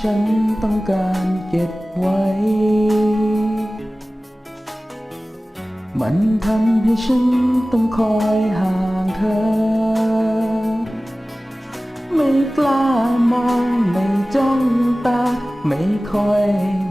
ฉันต้องการเก็บไว้ มันทำให้ฉันต้องคอยห่างเธอ ไม่กล้ามองไม่จ้องตา ไม่ค่อย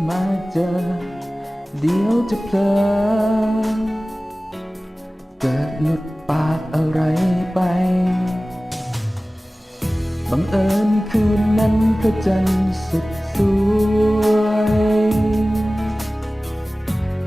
มาเจอ เดี๋ยวจะเพลอเกิดหลุดปากอะไรไป บังเอิญคืนนั้นพระจันทร์สุดสวย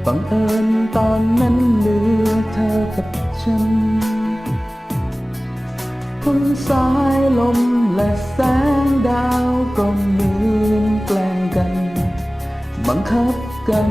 บังเอิญตอนนั้นเหลือเธอกับฉันทั้งสายลมและแสงดาวก็หมือนแกล้งกัน บังคับกัน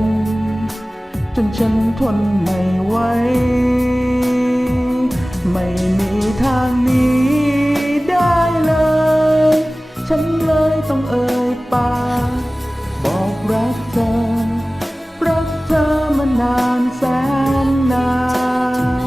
จนฉันทนไม่ไหว ต้องเอ่ยปากบอกรักเธอ รักเธอมานานแสนนา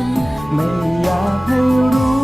น ไม่อยากให้รู้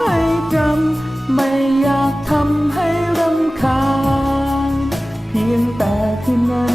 ให้จำไม่อยากทำให้รำคาญเพียงแต่คืนนั้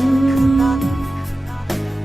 น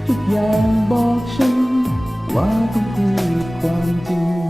ทุกอย่างบอกฉัน ว่าต้องพูดความจริง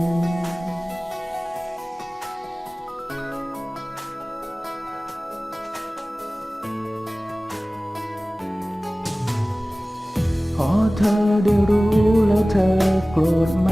พอเธอได้รู้แล้วเธอโกรธไหม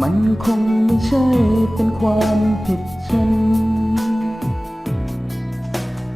มันคงไม่ใช่เป็นความผิดฉัน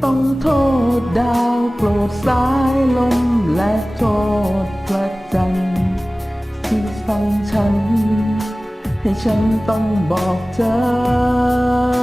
ต้องโทษดาวโกรธสายลมและโทษพระจันทร์ที่สั่งฉัน ให้ฉันต้องบอกเธอ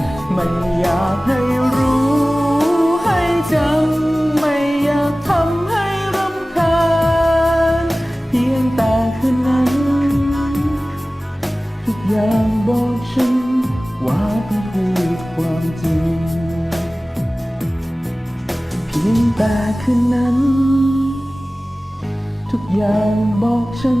ทุกอย่างบอกฉัน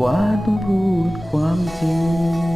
ว่าต้องพูดความจริง